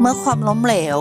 เมื่อความล้มเหลว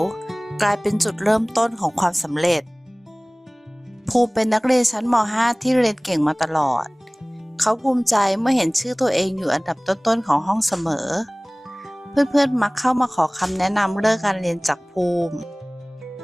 กลายเป็นจุดเริ่มต้นของความสำเร็จ ภูเป็นนักเรียนชั้นม .5 ที่เรียนเก่งมาตลอด เขาภูมิใจเมื่อเห็นชื่อตัวเองอยู่อันดับต้นๆของห้องเสมอ เพื่อนๆมักเข้ามาขอคำแนะนำเรื่องการเรียนจากภูมิ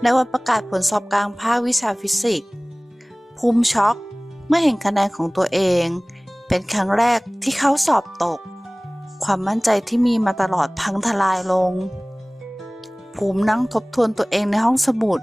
ในวันประกาศผลสอบกลางภาควิชาฟิสิกส์ ภูมิช็อกเมื่อเห็นคะแนนของตัวเอง เป็นครั้งแรกที่เขาสอบตก ความมั่นใจที่มีมาตลอดพังทลายลง ภูมินั่งทบทวนตัวเองในห้องสมุด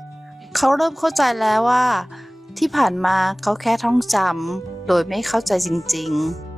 เขาเริ่มเข้าใจแล้วว่า ที่ผ่านมาเขาแค่ท่องจำโดยไม่เข้าใจจริง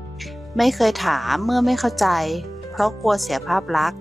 ๆ ไม่เคยถามเมื่อไม่เข้าใจ เพราะกลัวเสียภาพลักษณ์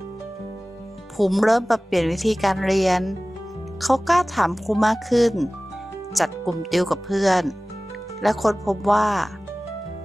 ภูมิเริ่มปรับเปลี่ยนวิธีการเรียน เขากล้าถามครูมากขึ้น จัดกลุ่มติวกับเพื่อน และค้นพบว่า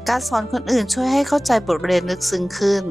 การสอนคนอื่นช่วยให้เข้าใจบทเรียนลึกซึ้งขึ้น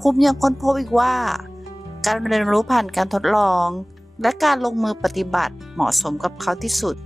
ภูมิยังค้นพบอีกว่า การเรียนรู้ผ่านการทดลอง และการลงมือปฏิบัติเหมาะสมกับเขาที่สุด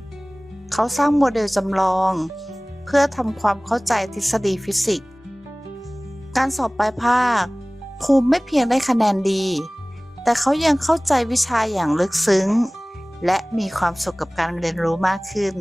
เขาสร้างโมเดลจำลอง เพื่อทำความเข้าใจทฤษฎีฟิสิกส์ การสอบปลายภาค ภูมิไม่เพียงได้คะแนนดี แต่เขายังเข้าใจวิชาอย่างลึกซึ้ง และมีความสุขกับการเรียนรู้มากขึ้น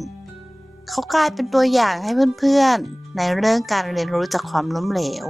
เขากลายเป็นตัวอย่างให้เพื่อนๆ ในเรื่องการเรียนรู้จากความล้มเหลว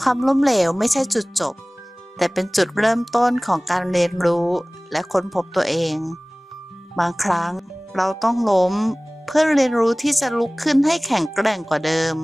ความล้มเหลวไม่ใช่จุดจบ แต่เป็นจุดเริ่มต้นของการเรียนรู้และค้นพบตัวเอง บางครั้งเราต้องล้มเพื่อเรียนรู้ที่จะลุกขึ้นให้แข็งแกร่งกว่าเดิม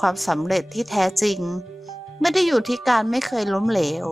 ความสำเร็จที่แท้จริง ไม่ได้อยู่ที่การไม่เคยล้มเหลว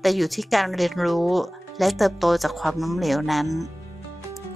แต่อยู่ที่การเรียนรู้และเติบโตจากความล้มเหลวนั้น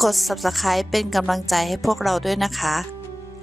กด subscribe เป็นกำลังใจให้พวกเราด้วยนะคะ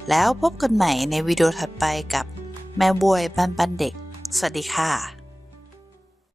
แล้วพบกันใหม่ในวิดีโอถัดไปกับแม่บวยบ้านปันเด็ก สวัสดีค่ะ